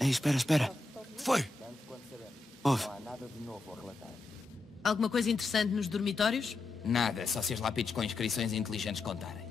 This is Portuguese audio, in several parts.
espera, espera. Foi! Ouve. Alguma coisa interessante nos dormitórios? Nada, só se as lápides com inscrições inteligentes contarem.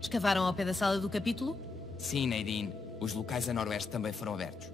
Escavaram ao pé da sala do capítulo? Sim, Nadine. Os locais a noroeste também foram abertos.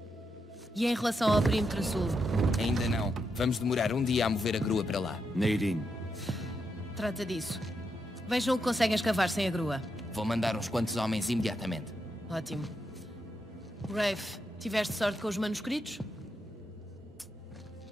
E em relação ao perímetro sul? Ainda não. Vamos demorar um dia a mover a grua para lá. Nadine. Trata disso. Vejam o que conseguem escavar sem a grua. Vou mandar uns quantos homens imediatamente. Ótimo. Rafe, tiveste sorte com os manuscritos?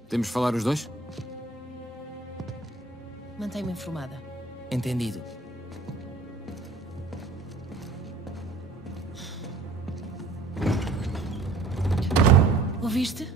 Temos de falar os dois? Mantém-me informada. Entendido. Ouviste?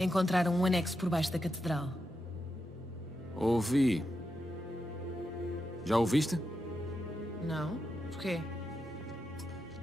Encontraram um anexo por baixo da catedral. Ouvi. Já ouviste? Não? Porquê?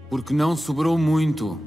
Porque não sobrou muito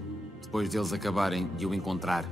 depois deles acabarem de o encontrar.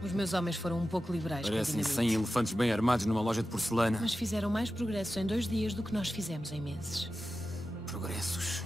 Os meus homens foram um pouco liberais Parecem dinamite. 100 elefantes bem armados numa loja de porcelana. Mas fizeram mais progresso em dois dias do que nós fizemos em meses. Progressos.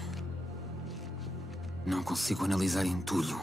Não consigo analisar em tudo.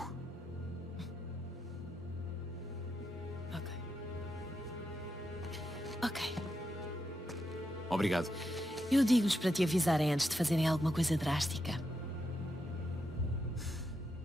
Ok. Ok. Obrigado. Eu digo-lhes para te avisarem antes de fazerem alguma coisa drástica.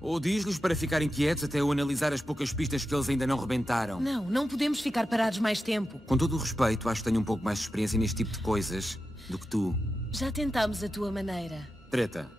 Ou diz-lhes para ficarem quietos até eu analisar as poucas pistas que eles ainda não rebentaram. Não, não podemos ficar parados mais tempo. Com todo o respeito, acho que tenho um pouco mais de experiência neste tipo de coisas do que tu. Já tentámos a tua maneira. Treta.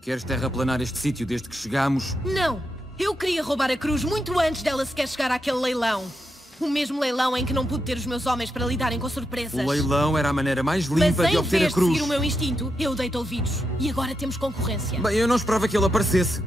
Queres terraplanar este sítio desde que chegamos? Não! Eu queria roubar a cruz muito antes dela sequer chegar àquele leilão. O mesmo leilão em que não pude ter os meus homens para lidarem com surpresas. O leilão era a maneira mais Mas limpa de em obter vez a de cruz. seguir o meu instinto, eu dei ouvidos. E agora temos concorrência. Bem, eu não esperava que ele aparecesse.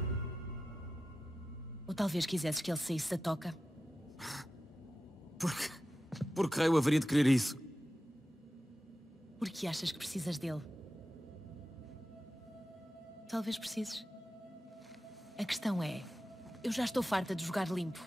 Talvez quisesses que ele saísse da toca. Porque... Por que raio haveria de querer isso? Porque achas que precisas dele. Talvez precises. A questão é, eu já estou farta de jogar limpo.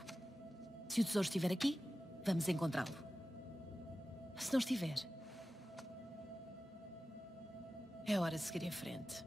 Se o tesouro estiver aqui, vamos encontrá-lo. Se não estiver, é hora de seguir em frente.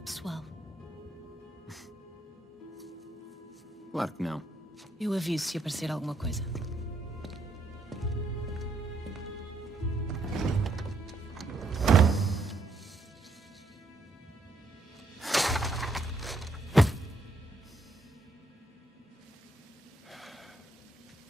É pessoal. Claro que não. Eu aviso se aparecer alguma coisa.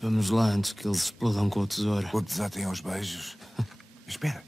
Vamos lá antes que eles explodam com o tesouro. Ou desatem aos beijos. Espera.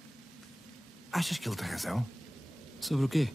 Achas que ele tem razão? Sobre o quê?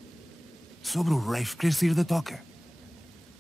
Sobre o Rafe querer sair da toca.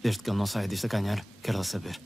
Desde que ele não saia disto a ganhar, quero lá saber.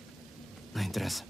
Não interessa.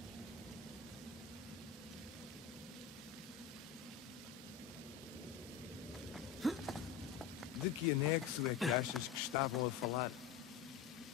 De que anexo é que achas que estavam a falar?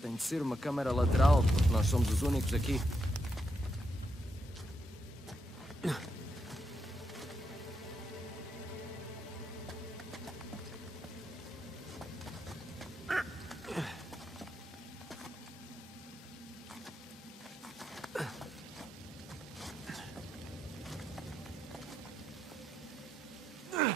Tem de ser uma câmara lateral, porque nós somos os únicos aqui.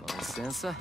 Com licença.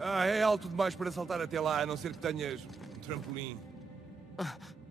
Ah, é alto demais para saltar até lá, a não ser que tenhas um trampolim.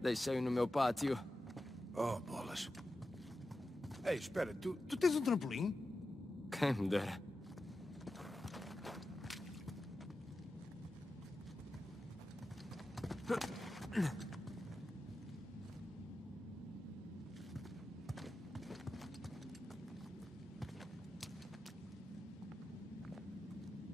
Deixei-o no meu pátio. Oh, bolas. Ei, espera, tu, tu tens um trampolim? Quem me dera.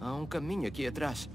Há um caminho aqui atrás.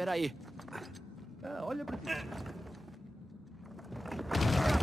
Espera aí. Ah, olha para ti.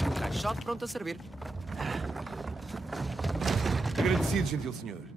Um caixote pronto a servir. Agradecido, gentil senhor.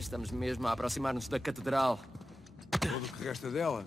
Estamos mesmo a aproximar-nos da catedral. Todo o que resta dela.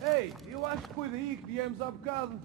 Ei, eu acho que foi daí que viemos há bocado.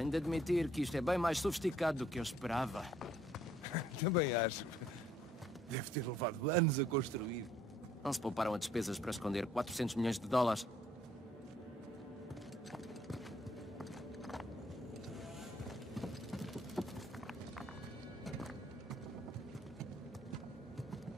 Tenho de admitir que isto é bem mais sofisticado do que eu esperava. Também acho. Deve ter levado anos a construir. Não se pouparam a despesas para esconder 400 milhões de dólares.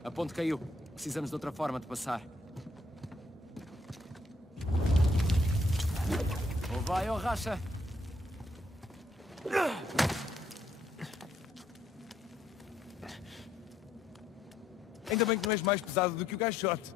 A ponte caiu. Precisamos de outra forma de passar. Ou vai ou racha. Ainda bem que não és mais pesado do que o gachote.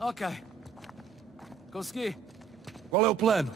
Ok. Consegui. Qual é o plano?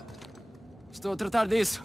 Estou a tratar disso.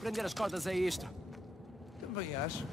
Prender as cordas a isto. Também acho.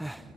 Yeah.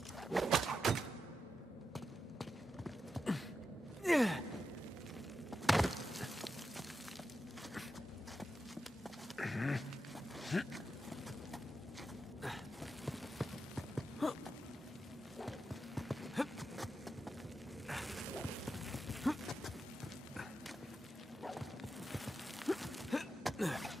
Ugh.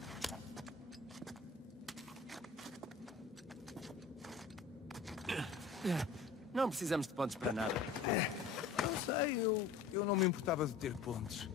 Não precisamos de pontos para nada. Não sei, eu, eu não me importava de ter pontes.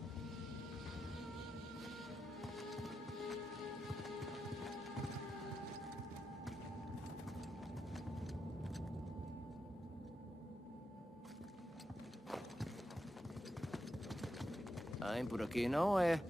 Bem, por aqui não é.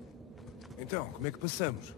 Então, como é que passamos?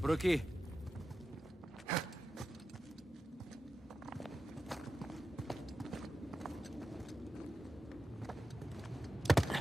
Por aqui.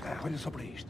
Ah, olha só para isto.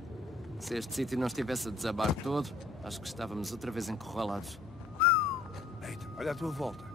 Se este sítio não estivesse a desabar todo, acho que estávamos outra vez encurralados. Eita, olha à tua volta.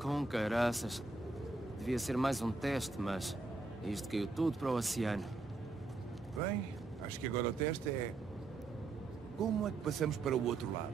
Com caraças. Devia ser mais um teste, mas isto caiu tudo para o oceano. Bem, acho que agora o teste é... Como é que passamos para o outro lado?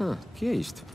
Hã, que é isto?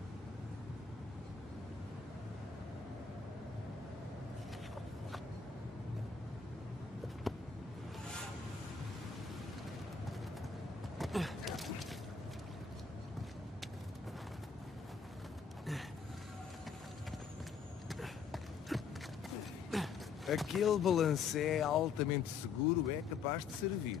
Aquele balancé altamente seguro é capaz de servir.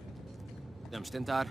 Vamos tentar.